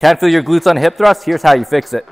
Can't feel your glutes on hip thrust? Here's how you fix it.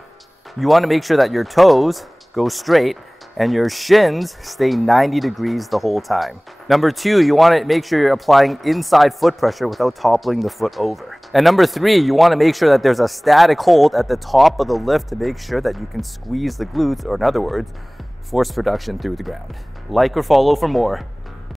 You wanna make sure that your toes go straight and your shins stay 90 degrees the whole time. Number two, you wanna make sure you're applying inside foot pressure without toppling the foot over. And number three, you wanna make sure that there's a static hold at the top of the lift to make sure that you can squeeze the glutes, or in other words, force production through the ground. Like or follow for more.